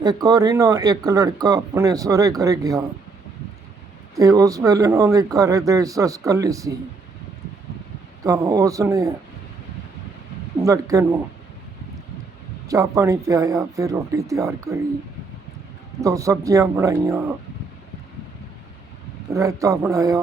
ਇੱਕ ਵਾਰੀ ਨਾ ਇੱਕ ਲੜਕਾ ਆਪਣੇ ਸਹੁਰੇ ਘਰੇ ਗਿਆ ਤੇ ਉਸ ਵੇਲੇ ਨਾ ਉਹਦੇ ਘਰ ਦੇ ਸੱਸ ਇਕੱਲੀ ਸੀ। ਤਾਂ ਉਸ ਨੇ ਲੜਕੇ ਨੂੰ ਚਾਹ ਪਾਣੀ ਪਿਆਇਆ, ਫਿਰ ਰੋਟੀ ਤਿਆਰ ਕਰੀ, ਦੋ ਸਬਜ਼ੀਆਂ ਬਣਾਈਆਂ, ਰਾਇਤਾ ਬਣਾਇਆ,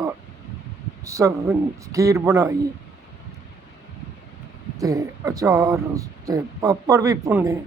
ਸਭ ਖੀਰ ਬਣਾਈ ਤੇ ਅਚਾਰ ਤੇ ਪਾਪੜ ਵੀ ਭੁੰਨੇ।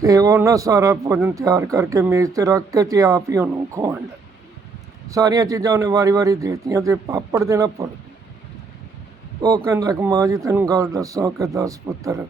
ਤੇ ਉਹਨਾਂ ਸਾਰਾ ਭੋਜਨ ਤਿਆਰ ਕਰਕੇ ਮੇਜ਼ ਤੇ ਰੱਖ ਕੇ ਤੇ ਆਪ ਹੀ ਉਹਨੂੰ ਖਵਾਉਣ ਲੱਗਾ ਸਾਰੀਆਂ ਚੀਜ਼ਾਂ ਉਹਨੇ ਵਾਰੀ-ਵਾਰੀ ਦੇਤੀਆਂ ਦਿੱਤੀਆਂ ਤੇ ਪਾਪੜ ਦੇ ਨਾ ਭੁੱਲ ਉਹ ਕਹਿੰਦਾ ਕਿ ਮਾਂ ਜੀ, ਤੈਨੂੰ ਗੱਲ ਦੱਸਾਂ ਕਿ ਦੱਸ ਪੁੱਤਰ।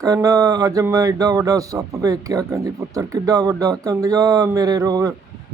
ਕਹਿੰਦਾ, ਅੱਜ ਮੈਂ ਏਡਾ ਵੱਡਾ ਸੱਪ ਵੇਖਿਆ। ਕਹਿੰਦੀ, ਪੁੱਤਰ ਕਿੱਡਾ ਵੱਡਾ? ਕਹਿੰਦੀ ਆ ਮੇਰੇ ਰੋ,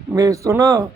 ਮੇਜ਼ ਤੋਂ ਨਾ,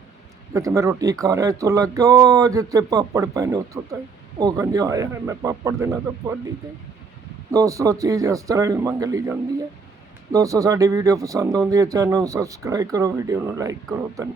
ਜਿੱਥੇ ਮੈਂ ਰੋਟੀ ਖਾ ਰਿਹਾ ਇੱਥੋਂ ਲੱਗ ਕੇ ਉਹ ਜਿੱਥੇ ਪਾਪੜ ਪਏ ਨੇ, ਉੱਥੋਂ ਤੱਕ ਉਹ ਕਹਿੰਦੀ, ਆਇਆ ਹੈ, ਮੈਂ ਪਾਪੜ ਦੇ ਨਾਲ ਤਾਂ ਭੁੱਲ ਹੀ ਗਈ ਦੋਸਤੋ ਚੀਜ਼ ਇਸ ਤਰ੍ਹਾਂ ਵੀ ਮੰਗ ਲਈ ਜਾਂਦੀ ਹੈ। ਦੋਸਤੋ, ਸਾਡੀ ਵੀਡੀਓ ਪਸੰਦ ਆਉਂਦੀ ਹੈ ਚੈਨਲ ਨੂੰ ਸਬਸਕ੍ਰਾਈਬ ਕਰੋ ਵੀਡੀਓ ਨੂੰ ਲਾਈਕ ਕਰੋ, ਧੰਨਵਾਦ।